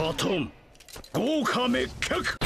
カトン豪華滅却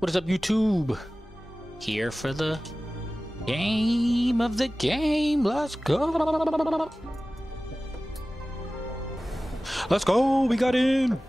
What is up, YouTube? Here for the game of the game. Let's go. Let's go. We got in.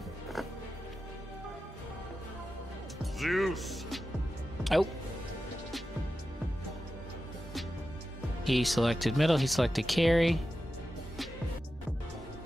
Zeus Oh. He selected middle. He selected carry.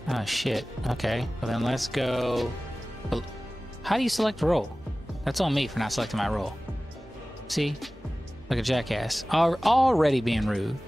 Oh, shit. Okay. Well, then let's go. How do you select role? That's on me for not selecting my role. See? Like a jackass. Al- Already being rude.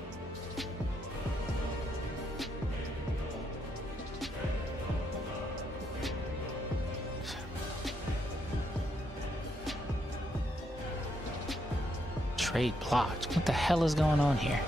Trade blocked. What the hell is going on here?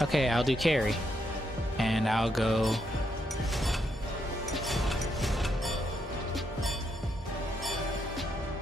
Okay, I'll do carry. And I'll go.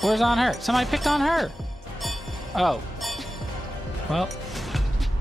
Where's Anhur? Somebody picked Anhur. Oh. Well,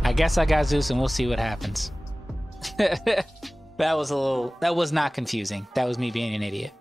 I guess I got Zeus and we'll see what happens. that was a little. That was not confusing. That was me being an idiot.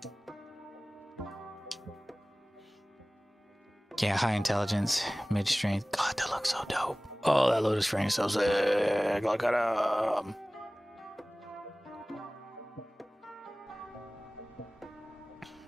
Yeah, high intelligence, mid strength. God, that looks so dope. Oh, that Lotus Frame is so sick. Look at him.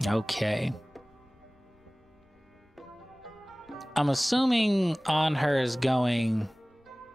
Okay. I'm assuming Anhur is going.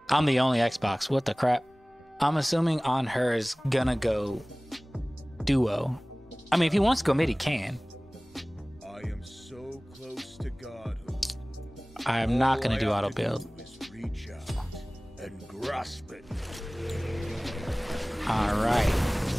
I'm the only Xbox. What the crap? I'm assuming Anhur is gonna go duo. I mean, if he wants to go mid, he can. I'm not gonna do auto build. do is reach out and grasp it. All right.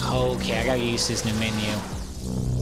Okay, I gotta to this new menu.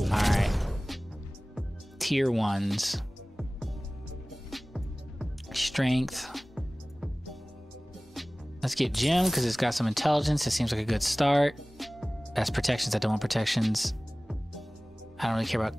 All right. Tier ones. Strength. Let's get Jim because it's got some intelligence. It seems like a good start. That's protections. I don't want protections. I don't really care about.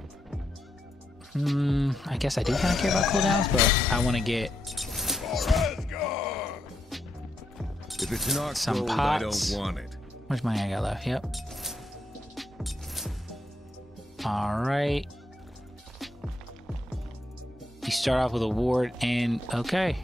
Hmm. I guess I do kind of care about cooldowns, but I want to get If it's not Some gold, I pots. don't want it. How much money I got left? Yep. All right. You start off with a ward and okay.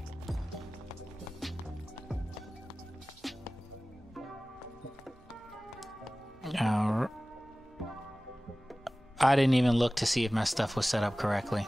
I didn't even look to see if my stuff was set up correctly.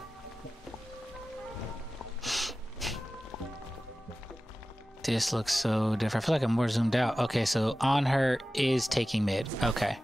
This looks so different. I feel like I'm more zoomed out. Okay, so Anhur is taking mid. Okay.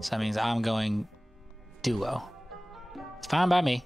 So that means I'm going duo. It's fine by me.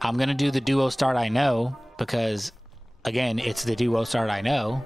I'm gonna do the duo start I know because again, it's the duo start I know.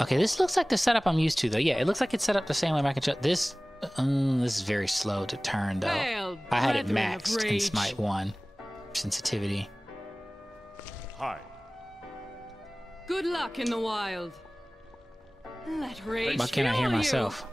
Okay, this looks like the setup I'm used to though. Yeah, it looks like it's set up the same way I can shut this. Um, this is very slow to turn though. Hail, I had it maxed in. Smite 1. Sensitivity. Hi Good luck in the wild. Let rage Why can't I hear you. myself?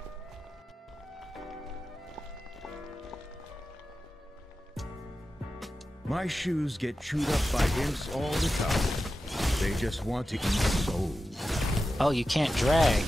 My shoes get chewed up by imps all the time. They just want to eat souls. Oh, you can't drag.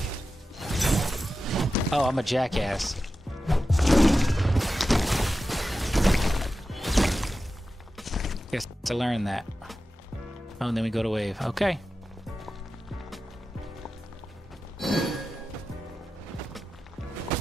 Oh, I'm a jackass. Guess to learn that. Oh, and then we go to wave. Okay.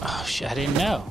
Oh shit, I didn't know.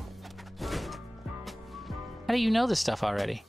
How do you know this stuff already?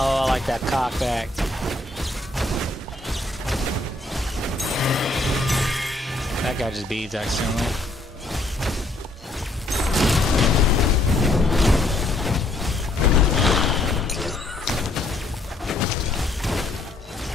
Oh, I like that cockback. That guy just beads accidentally.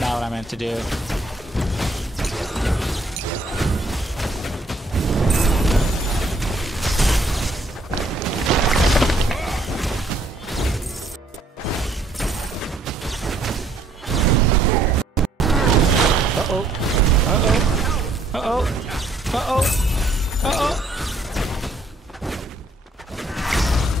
Not what I meant to do.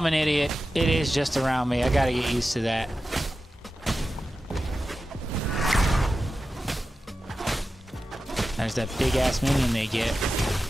I'm an idiot. It is just around me. I gotta get used to that. There's that big ass minion they get.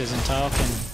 Isn't talking.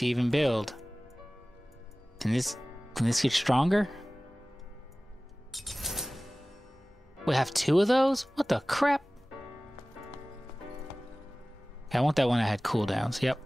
To even build. Can this can this get stronger? We have two of those? What the crap? Okay, I want that one that had cooldowns. Yep.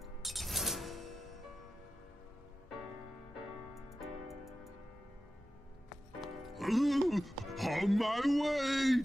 On my way!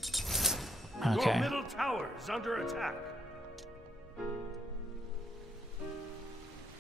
Your Okay. middle tower is under attack.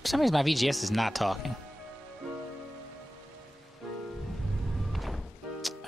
For some reason, my VGS is not talking.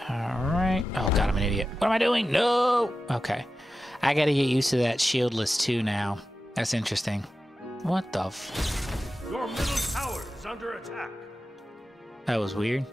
Alright. Oh, God, I'm an idiot. What am I doing? No! Okay. I gotta get used to that shieldless too now. That's interesting. What the f... Your middle tower is under attack. That was weird.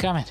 Coming.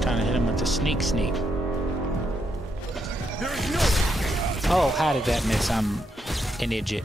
Trying to hit him with the sneak sneak. Oh, how did that miss? I'm an idiot.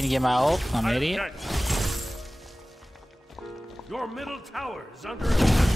Didn't get my ult. I'm an idiot. Your middle tower is under attack.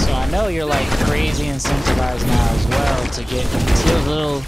So I know you're like crazy incentivized now as well to get those little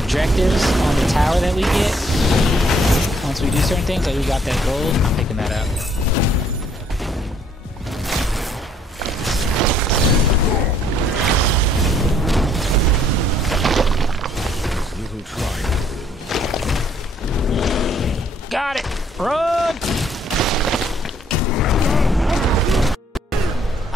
objectives on the tower that we get. Once we do certain things, like we got that gold, I'm picking that up.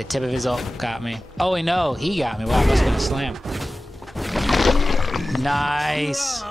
The tip of his ult got me. Oh wait, no, he got me. Wow, I have been a slam. Nice.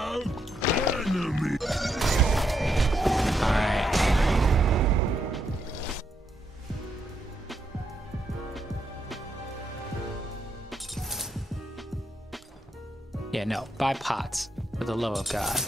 Yeah, no. Buy pots. For the love of God.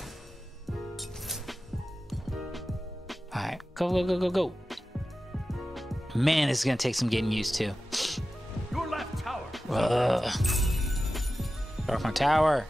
Alright. Go, go, go, go, go. Man, this is gonna take some getting used to. Your left tower. Ugh. Off my tower.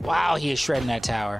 Wow, he is shredding that tower.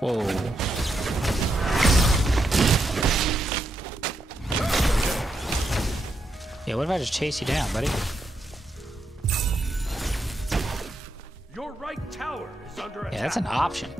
Whoa. Yeah, what if I just chase you down, buddy? Your right tower is under attack. Yeah, that's an option.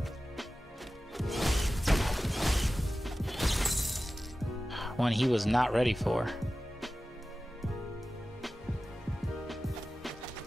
One he was not ready for.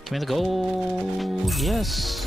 Give me the gold. Yes.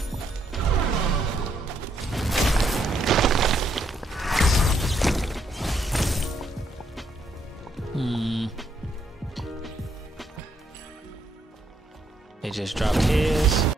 Just dropped his.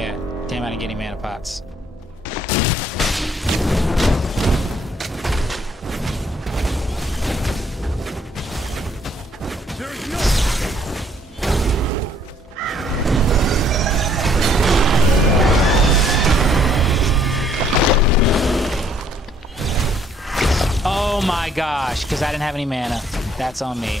Because I didn't have any mana. That's on me.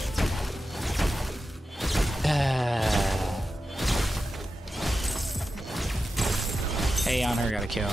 hey, Anhur got a kill.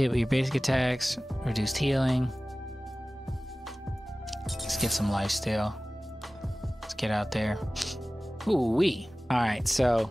Hit with your basic attacks, reduced healing. Let's get some life steal. Let's get out there. Ooh wee. Alright, so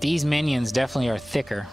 these minions definitely are thicker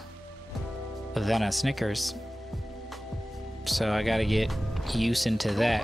than a Snickers. So I gotta get used into that.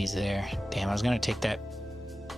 He's there. Damn, I was gonna take that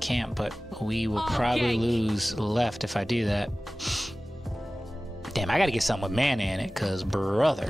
camp, but we will oh, probably Okay. lose left if I do that. Damn, I gotta get something with mana in it, cause brother.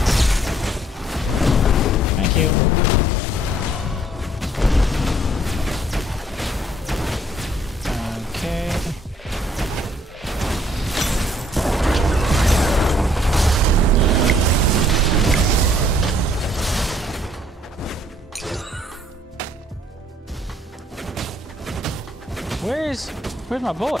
Where's my boy?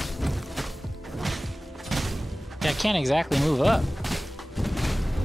Yeah, I can't exactly move up.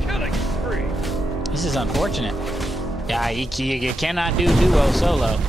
Killing spree. This is unfortunate. Yeah, you, you cannot do duo solo.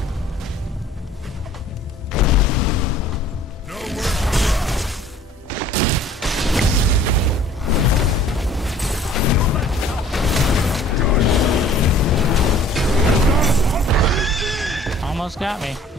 Almost got me.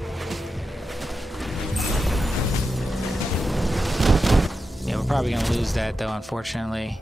Probably gonna lose that though, unfortunately.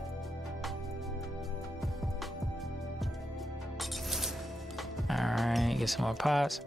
Alright, get some more pots.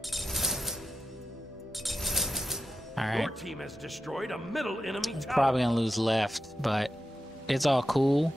Alright. Your team has destroyed a middle enemy tower. Probably gonna lose left, but it's all cool.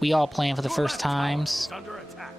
We all playing for the first times. under attack.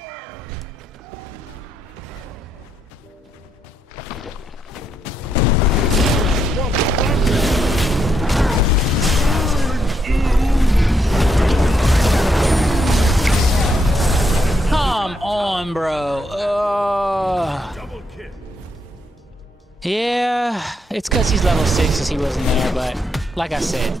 It's because he's level six, as he wasn't there. But like I said,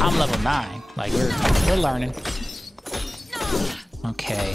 I'm level nine. Like we're we're learning. Okay.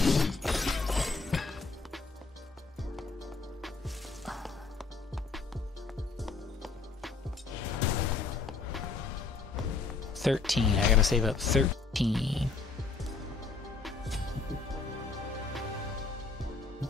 Thirteen. I gotta save up thirteen.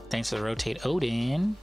Thanks for the rotate Odin.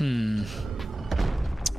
Hmm.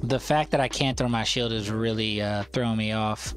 The fact that I can't throw my shield is really uh, throwing me off.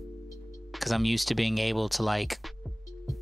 Because I'm used to being able to, like,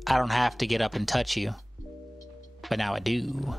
I don't have to get up and touch you. But now I do.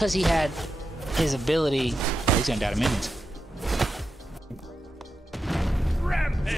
Because he had his ability. Oh, he's gonna die a minute. Rampage.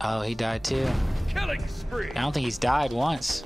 Oh, he died too. Killing spree. I don't think he's died once.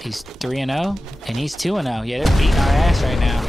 He's 3 and 0, and he's 2 and 0. Yeah, they're beating our ass right now.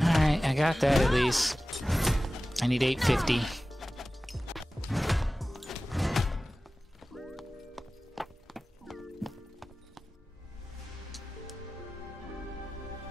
Alright, I got that at least. I need 850.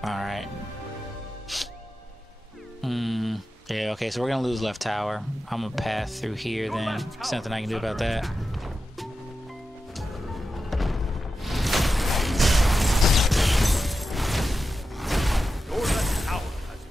Alright. Hmm. Yeah, okay, so we're gonna lose left tower. I'm gonna path through here then. There's nothing I can do about that.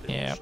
Yep.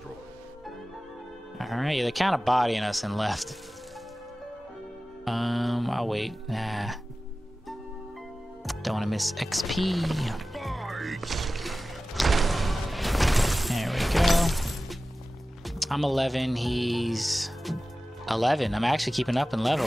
Alright, yeah, they're kind of bodying us and left. Um, I'll wait. Nah. Don't want to miss XP. I'm 11, he's 11. I'm actually keeping up in level.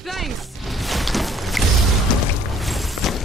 Thanks.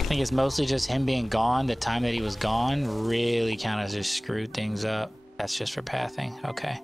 I think it's mostly just him being gone. The time that he was gone really kind of just screwed things up. That's just for pathing. Okay.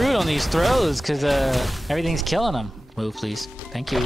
Screwed on these throws because uh, everything's killing them. Move, please. Thank you.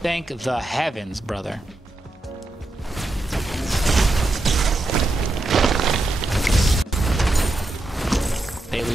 Thank the heavens, brother.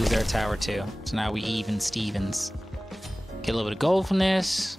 Lose their tower too. So now we even Stevens. Get a little bit of gold from this.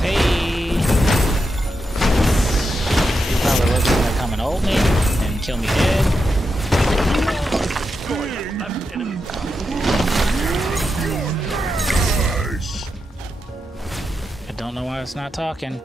Hey! You probably was gonna come and ult me and kill me dead. I don't know why it's not talking.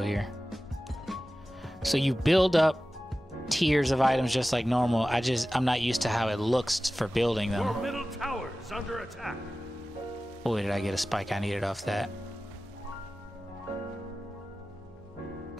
here. So you build up tiers of items just like normal. I just, I'm not used to how it looks for building them. Your middle tower is under attack. Boy, did I get a spike I needed off that.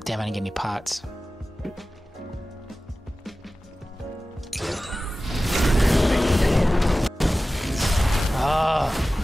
Damn, I didn't get any pots. Ah.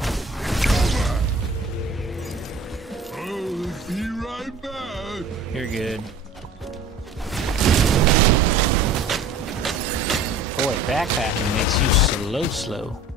You're good. Boy, backpacking makes you slow, slow.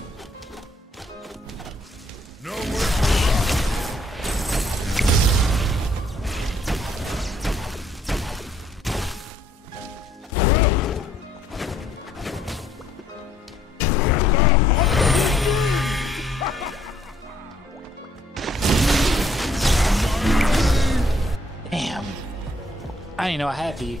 I didn't know I had the.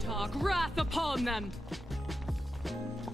Talk wrath upon them.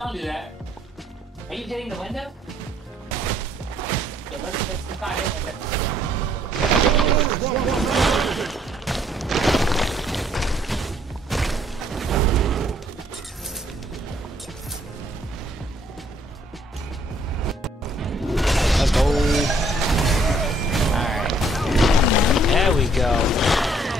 Don't do that. Are you hitting the window? Yeah, let's, let's define it.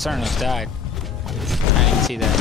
Cernos died. I didn't see that.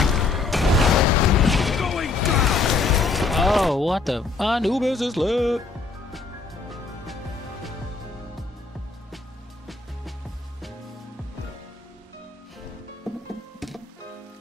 Oh, what the? Anubis is lit.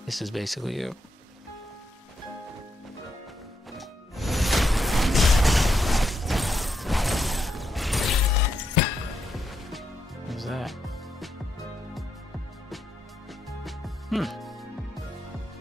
This is basically it.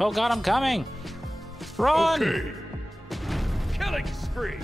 Oh god, I'm coming! Run! Okay. Killing spree.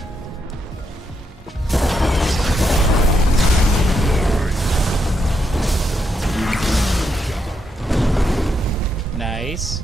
Nice.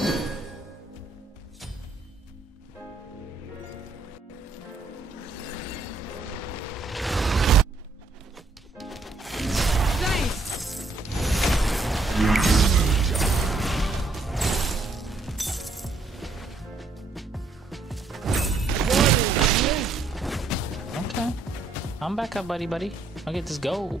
Back up, buddy, buddy. I'll get this gold.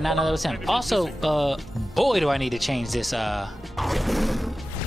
Yeah, I did not know that was him. Also, uh, boy, do I need to change this, uh,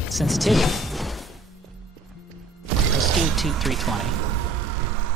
sensitivity. Let's do two, 320.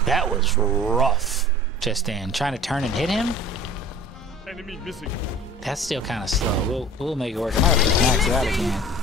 That was rough. Just in trying to turn and hit him. Enemy missing. That's still kind of slow. We'll we'll make it work. I might have to max it out again.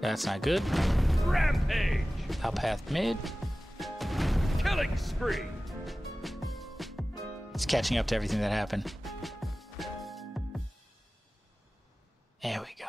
That's not good. Rampage. Top half mid. Killing spree. It's catching up to everything that happened. There we go.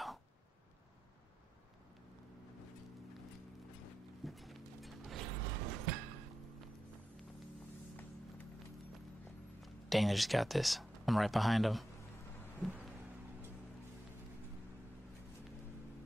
Dang, they just got this. I'm right behind them.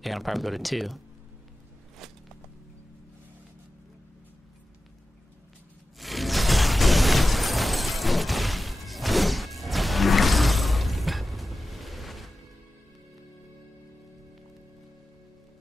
They're gonna probably go to two.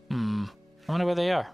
Hmm. I wonder where they are.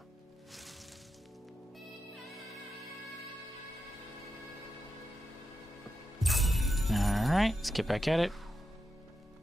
Alright, let's get back at it.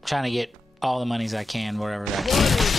trying to get all the monies I can wherever I can.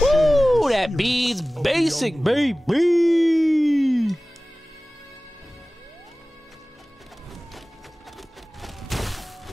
Woo! That beats basic, baby!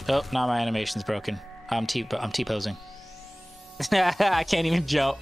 Oh, now my animation's broken. I'm T I'm T posing. I can't even jump.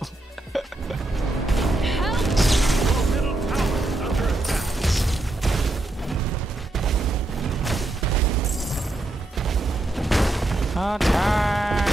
Attack!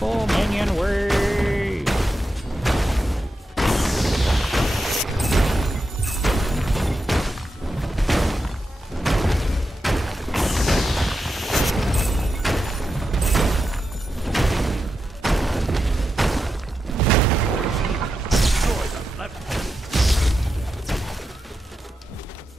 Full minion wave!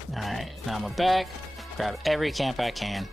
Alright, now I'm back. Grab every camp I can.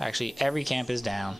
Actually, every camp is down.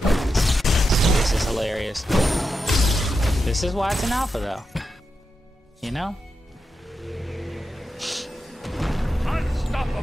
This is hilarious. This is why it's an alpha, though. You know? Unstoppable!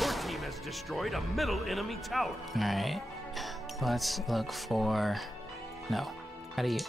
Your team has destroyed a middle enemy tower. Alright. Let's look for. No. How do you.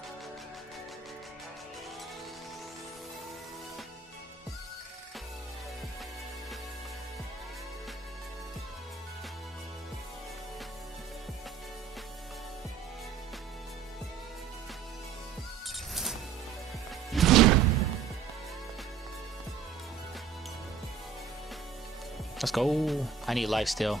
Go. I need life steal.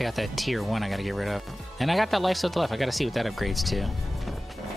I got that tier one I gotta get rid of. And I got that life steal left. I gotta see what that upgrades to.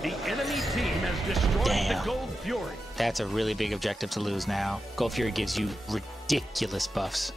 The enemy team has destroyed Damn. the Gold Fury. That's a really big objective to lose now. Gold Fury gives you ridiculous buffs.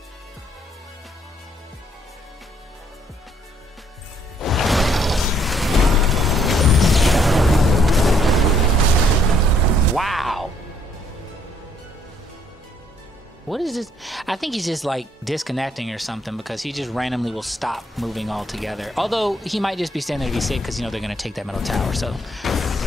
I think he's just like disconnecting or something because he just randomly will stop moving altogether. Although he might just be standing there to be safe because you know they're gonna take that metal tower. So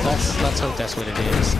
let's let's hope that's what it is.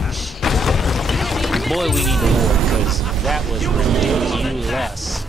Boy, we need the war because that was ridiculous.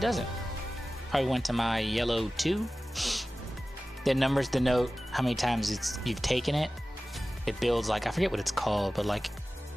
Doesn't. Probably went to my yellow two. The numbers denote how many times it's you've taken it. It builds like I forget what it's called, but like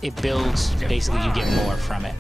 it builds basically you get more from it.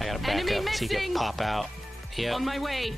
I gotta back Enemy up so you can pop out. Yep. On my way.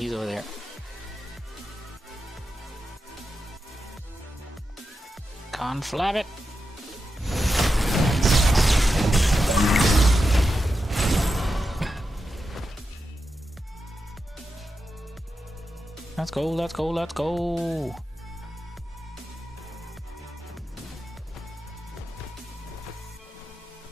He's over there. Conflab it. Let's go, let's go, let's go.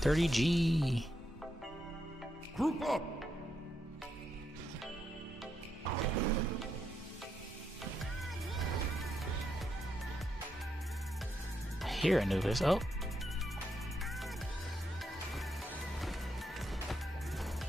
Thirty G. Group up! Here, Anubis. Oh,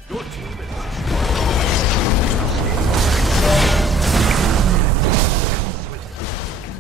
Your team is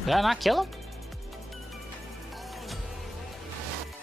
did I not kill him?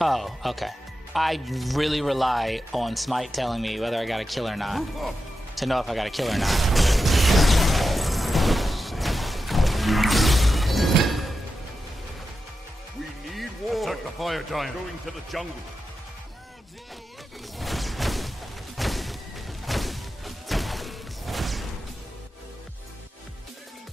Oh, okay. I really rely on Smite telling me whether I got a kill or not to know if I got a kill or not. We need war! Attack the fire giant! Going to the jungle!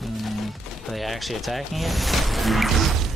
Hmm, are they actually attacking it?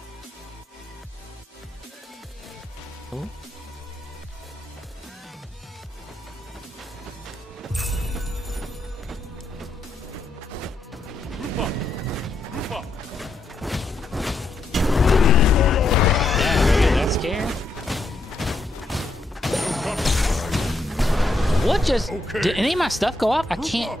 Okay. did any of my stuff go up? I can't.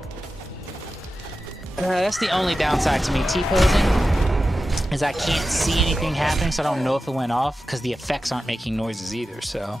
Uh, that's the only downside to me T-posing. Is I can't see anything happening, so I don't know if it went off because the effects aren't making noises either. So,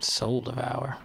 Soul Devour.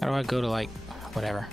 How do I go to like whatever?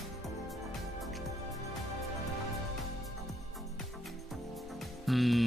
Hmm.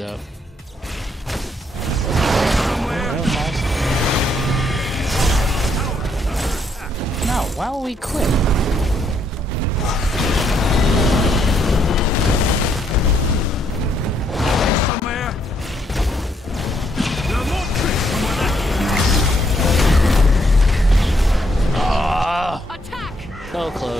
Up.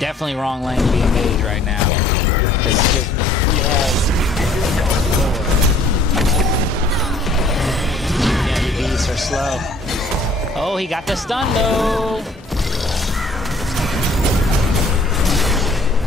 Definitely wrong lane to be mage right now. Yeah, the beasts are slow. Oh, he got the stun though.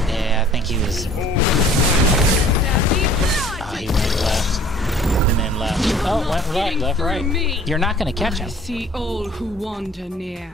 Yeah, I think he was. Oh, he went left and then left. Oh, went right, left, right. You're not gonna catch him. I see all who wander near.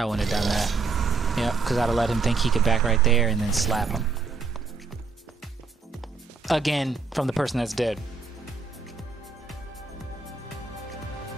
I wouldn't have done that. Yep, because I'd have let him think he could back right there and then slap him. again from the person that's dead.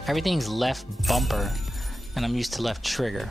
Everything's left bumper, and I'm used to left trigger.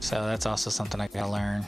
So that's also something I gotta learn.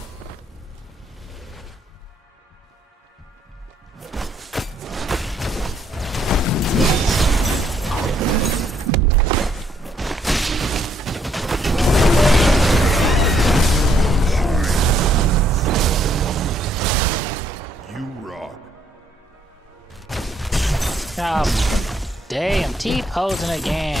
Damn, T-posing again.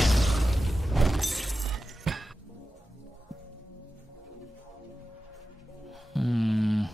Hmm.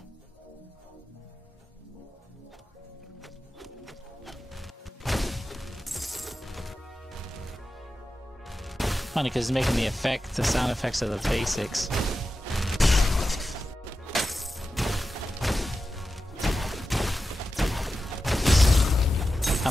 Funny, because it's making the effect, the sound effects of the basics.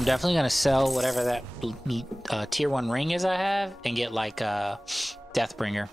I'm definitely gonna sell whatever that uh, tier one ring is I have and get like uh, Deathbringer.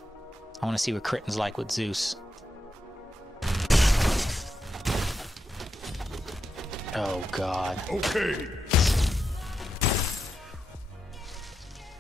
I want to see what Critten's like with Zeus. Oh God, Okay.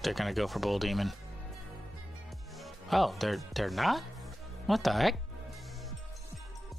they're gonna go for Bull Demon. Oh, they're they're not. What the heck?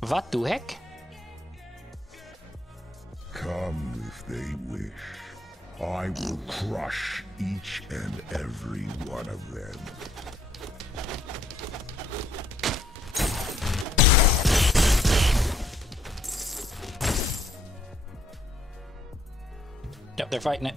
What the heck? Come if they wish. I will crush each and every one of them. Yep, they're fighting it.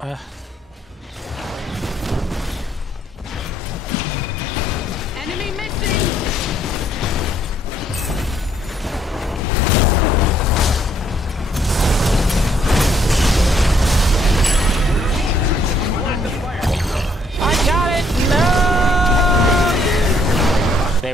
Uh,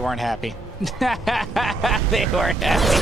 They weren't happy. they weren't happy.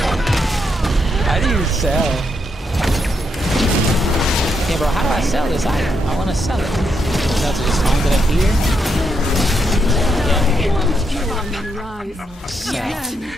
How do you sell? Yeah, bro, how do I sell this item? I want to sell it. You have to just find it up here. Yeah, Won't you on the rise? sell.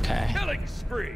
Okay. Killing spree.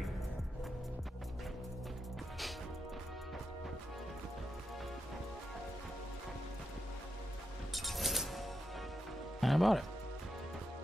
How about it?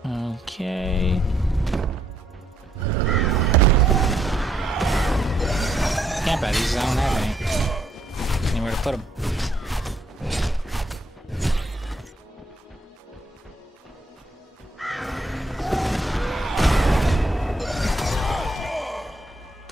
Okay. Can't buy these. I don't have any. Anywhere to put them.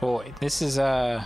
Boy, this is uh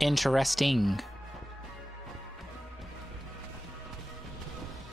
interesting.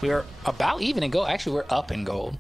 We're about even in gold. Actually, we're up in gold.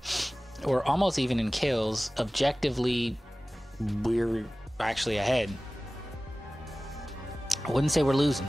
We're almost even in kills. Objectively, we're actually ahead. I wouldn't say we're losing.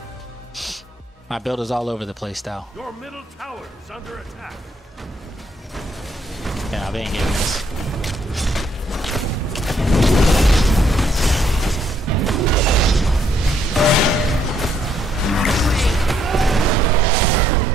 My build is all over the place, though. Your middle tower is under attack. Yeah, they ain't getting this.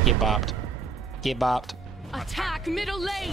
Get bopped. Get bopped. Attack middle lane!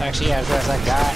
Actually, yeah, because I got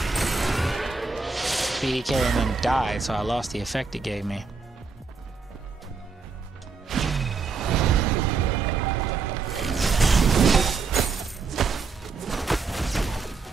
BDK and then died, so I lost the effect it gave me.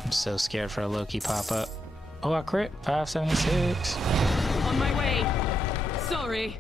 I'm so scared for a Loki pop up. Oh, I crit 576. On my way! Sorry.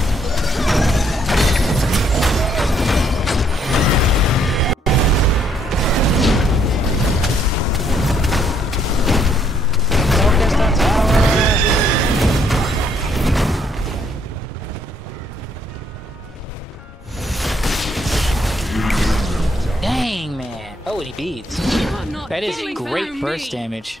Great through burst me. damage.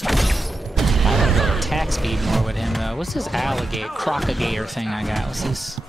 I want to go attack speed more with him though. What's this alligator, crocagator thing I got? What's this?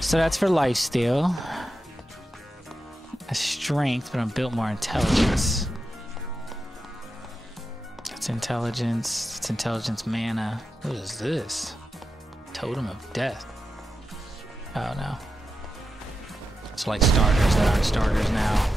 So that's for lifesteal. A strength, but I'm built more intelligence. That's intelligence. It's intelligence mana. What is this? Totem of death. Oh no. It's like starters that aren't starters now.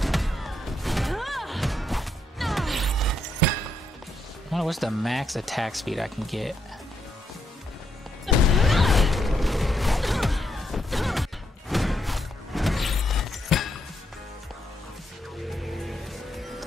I wonder what's the max attack speed I can get.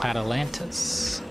Atalanta's.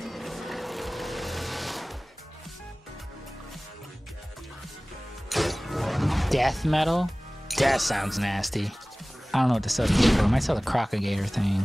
Death metal? That sounds nasty. I don't know what to sell for. I might sell the crocagator thing.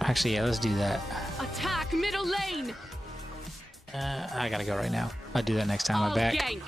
Actually, yeah, let's do that. Attack middle lane. Uh, I gotta go right now. I'll do that next time I'm back. gank.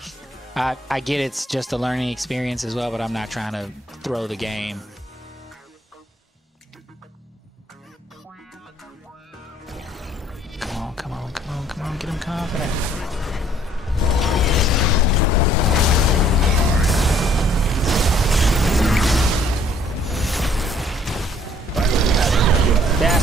I, I get it's just a learning experience as well, but I'm not trying to throw the game. Come on, come on, come on, come on, get him confident.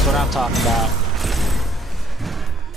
That's what I'm talking about.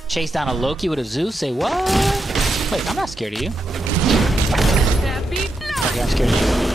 Chase down a Loki with a Zeus? Say what? Wait, I'm not scared of you. That be blood. Okay, I'm scared of you.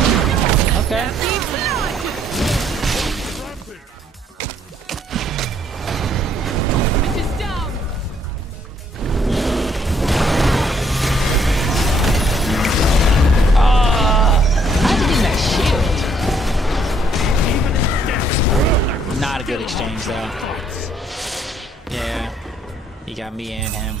Me and him.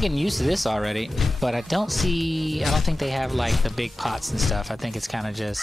Of getting used to this already, but I don't see. I don't think they have like the big pots and stuff. I think it's kind of just.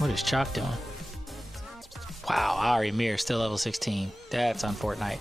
What is Chaac doing? Wow, Ari Mir still level 16. That's on Fortnite.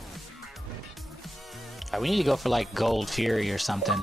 Alright, we need to go for like Gold Fury or something.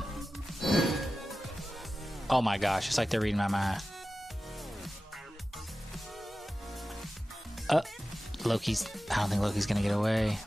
Oh my gosh, it's like they're reading my mind. Uh, Loki's. I don't think Loki's gonna get away.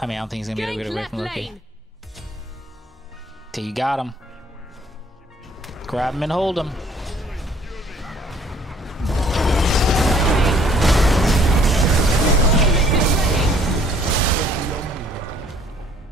I mean, I don't think he's gonna be able to get away from Loki. lane. Till you got him. Grab him and hold him.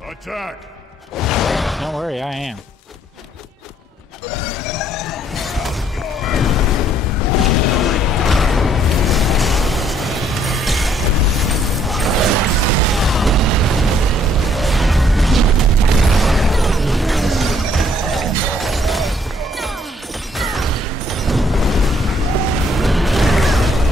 Attack! Don't worry, I am.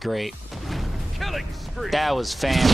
Great. That was fan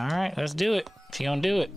All right, let's do it. If you gonna do it.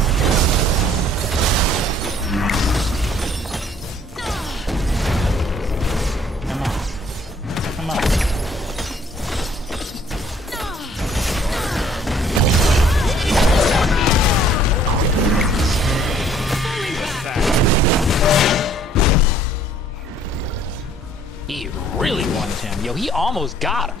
Got him.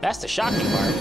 That's the shocking part.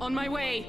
On my way.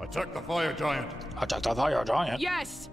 Attack the fire giant. Attack the fire giant. Yes.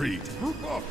Retreat. Group up.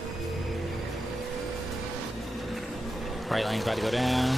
Right lane's about to go down.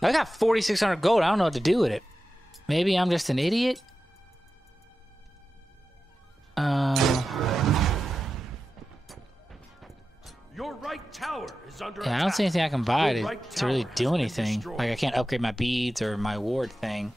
I got 4,600 gold. I don't know what to do with it. Maybe I'm just an idiot. Uh, Your right tower is under yeah, I don't see anything I can buy to, right to really do anything. Like I can't upgrade my beads or my ward thing.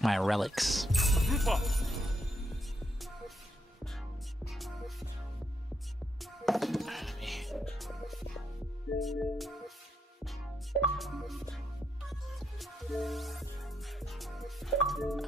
My relics. Group up.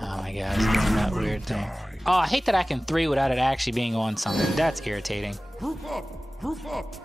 Oh my god, it's doing that weird thing. Oh, I hate that I can three without it actually being on something. That's irritating. Group up. Group up.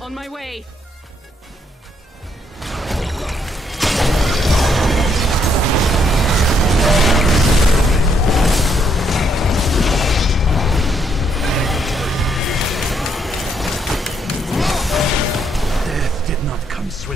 On my way. Oh,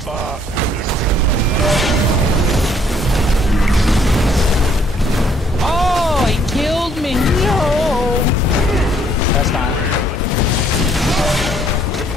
fine.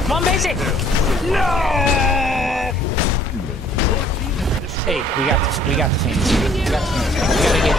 Come on, basic. No. Hey, we got we got the phoenix. We got the. We gotta get.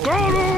Attack.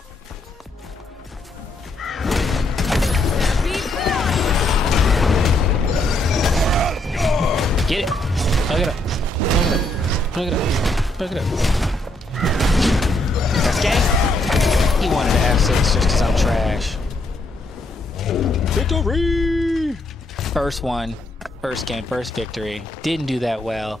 First one. First game. First victory. Didn't do that well.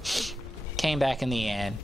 Came back in the end.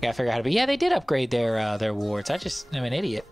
Gotta figure out how to be. Yeah, they did upgrade their uh, their wards. I just am an idiot.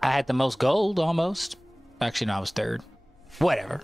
I had the most gold almost. Actually, no, I was third. Whatever.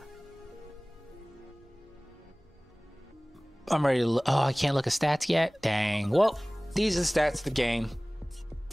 I'm ready to. Oh, I can't look at stats yet. Dang. Well, these are the stats of the game.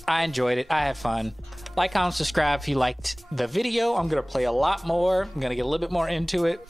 I enjoyed it. I had fun. Like, comment, subscribe if you liked the video. I'm gonna play a lot more. I'm gonna get a little bit more into it.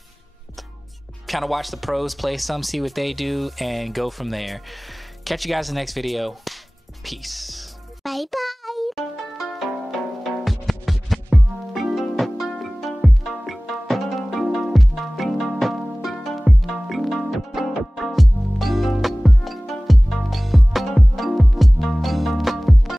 Kind of watch the pros play some, see what they do, and go from there. Catch you guys in the next video. Peace. Bye bye.